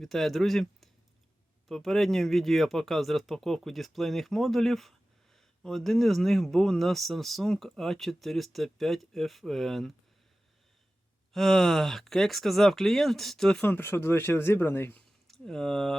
Вітаю, друзі! В попередньому відео я показав розпаковку дисплейних модулів. Один із них був на Samsung A405FN. Як сказав клієнт, телефон прийшов до речі зібраний.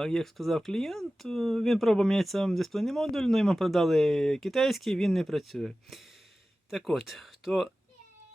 Як сказав клієнт, він пробував міняти сам дисплейний модуль, але йому продали китайський, він не працює. Так от, хто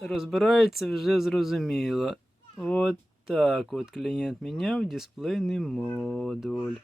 розбирається, вже зрозуміло. От так от клієнт міняв дисплейний модуль.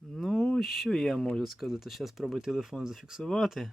Ну, що я можу сказати? Зараз спробую телефон зафіксувати.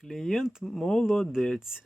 Клієнт молодець.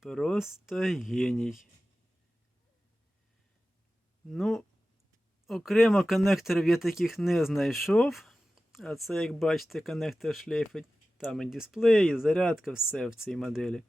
Просто геній. Ну, окремо коннекторів я таких не знайшов. А це, як бачите, коннектор шлейфить. Там і дисплей, і зарядка, все в цій моделі.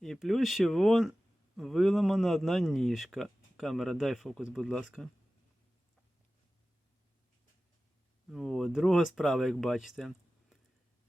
І плюс ще вон виламана одна ніжка. Камера, дай фокус, будь ласка. О, друга справа, як бачите.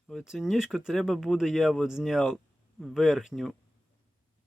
Оцю ніжку треба буде, я от зняв верхню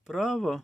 право.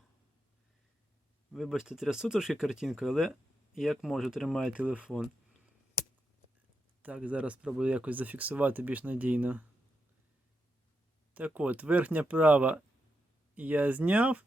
Вибачте, трясу трошки картинку, але як можу тримаю телефон. Так, зараз спробую якось зафіксувати більш надійно. Так от, верхня права я зняв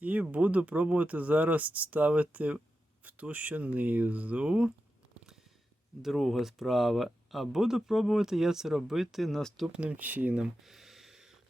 і буду пробувати зараз ставити в ту, що низу. Друга справа. А буду пробувати я це робити наступним чином.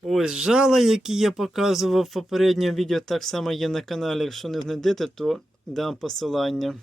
Ось жала, які я показував в попередньому відео, так само є на каналі. Якщо не знайдете, то дам посилання.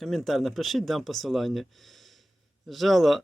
Коментар напишіть, дам посилання. Жало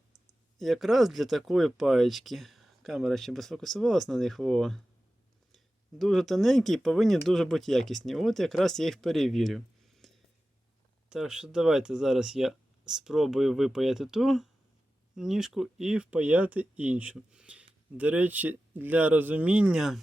якраз для такої паєчки. Камера ще би сфокусувалась на них. О. Дуже тоненькі і повинні дуже бути якісні. От якраз я їх перевірю. Так що давайте зараз я спробую випаяти ту ніжку і впаяти іншу. До речі, для розуміння,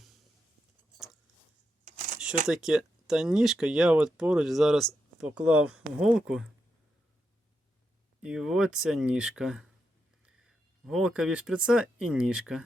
що таке та ніжка, я от поруч зараз поклав голку. І от ця ніжка. Голка від шприца і ніжка.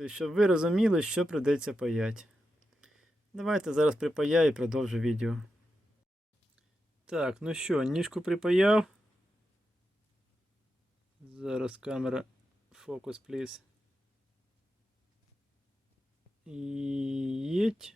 Тобто, щоб ви розуміли, що придеться паяти. Давайте зараз припаяю і продовжу відео. Так, ну що, ніжку припаяв. Зараз камера фокус, пліз. Єть.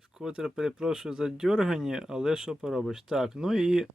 Вкотре перепрошую за дергання, але що поробиш? Так, ну і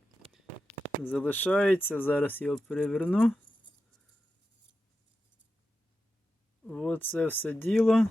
залишається. Зараз я його переверну. Оце все діло.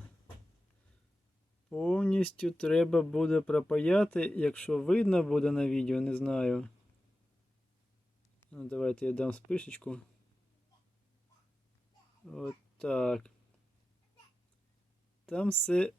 Повністю треба буде пропаяти, якщо видно буде на відео, не знаю. Ну, давайте я дам спишечку. От так. Там все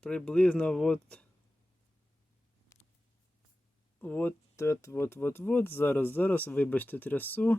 приблизно от. От, от, от, от, от. Зараз, зараз, вибачте, трясу.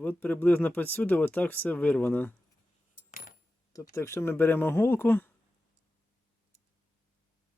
От приблизно підсюди отак все вирвано. Тобто, якщо ми беремо голку,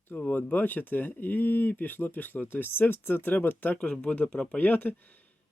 то от, бачите, і пішло-пішло. Тобто це, це треба також буде пропаяти.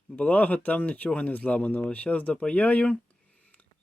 Благо там нічого не зламаного. Зараз допаяю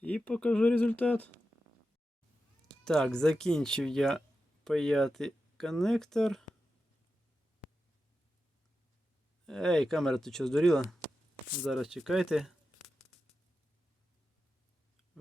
і покажу результат. Так, закінчив я паяти коннектор. Ей, камера тут що здуріла? Зараз чекайте.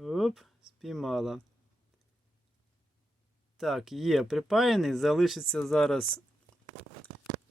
Оп, спіймала. Так, є припаяний. Залишиться зараз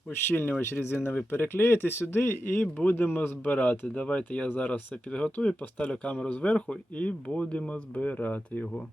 ущільнювач резиновий переклеїти сюди і будемо збирати. Давайте я зараз все підготую, поставлю камеру зверху і будемо збирати його.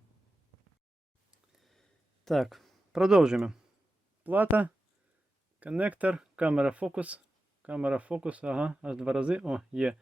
Так, продовжуємо. Плата, коннектор, камера фокус. Камера фокус, ага, аж два рази. О, є.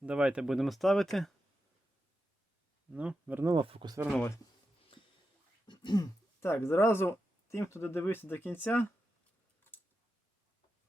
Давайте будемо ставити. Ну, вернула фокус, вернулась. Так, зразу тим, хто додивився до кінця,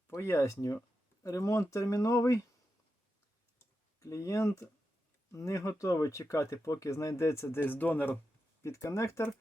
поясню. Ремонт терміновий. Клієнт не готовий чекати, поки знайдеться десь донор під коннектор.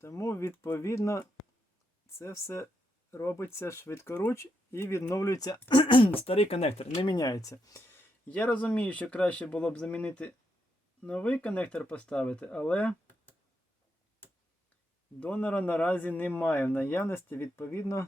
Тому, відповідно, це все робиться швидкоруч і відновлюється старий коннектор, не міняється. Я розумію, що краще було б замінити новий коннектор поставити, але Донора наразі немає в наявності, відповідно.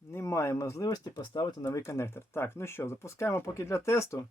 Немає можливості поставити новий коннектор. Так, ну що, запускаємо поки для тесту.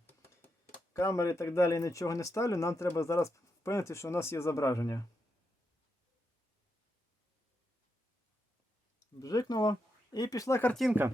Камери і так далі нічого не ставлю. Нам треба зараз впевнити, що у нас є зображення. Бжикнуло. І пішла картинка.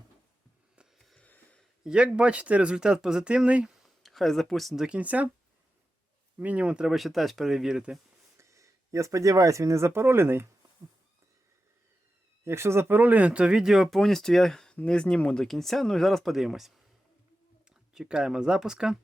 Як бачите, результат позитивний. Хай запустимо до кінця. Мінімум треба ще тач перевірити. Я сподіваюся, він не запаролений. Якщо запаролений, то відео повністю я не зніму до кінця. Ну і зараз подивимось. Чекаємо запуска.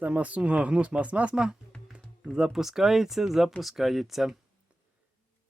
Samsung Gnus Masmasma. Запускається, запускається.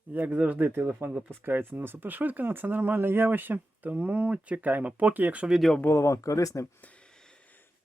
Як завжди, телефон запускається на супершвидко, але це нормальне явище. Тому чекаємо. Поки, якщо відео було вам корисним,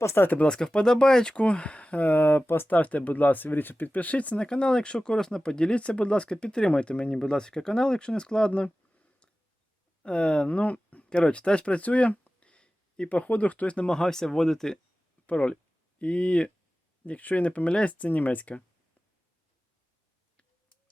поставте, будь ласка, вподобаєчку. е, Поставте, будь ласка, підпишіться на канал, якщо корисно. Поділіться, будь ласка, підтримуйте мені, будь ласка, канал, якщо не складно. Е, ну, коротше, теж працює. І, походу, хтось намагався вводити пароль. І, якщо я не помиляюсь, це німецька.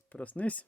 Проснись.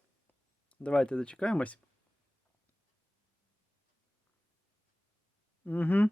Давайте дочекаємось. Угу.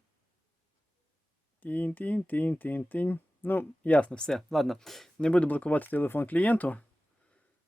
Тінь-тінь-тінь-тінь-тінь. Ну, ясно, все. Ладно. Не буду блокувати телефон клієнту.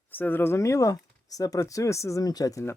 Все зрозуміло, все працює, все замечательно.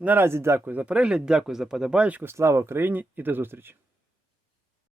Наразі дякую за перегляд, дякую за подобаєчку. Слава Україні і до зустрічі!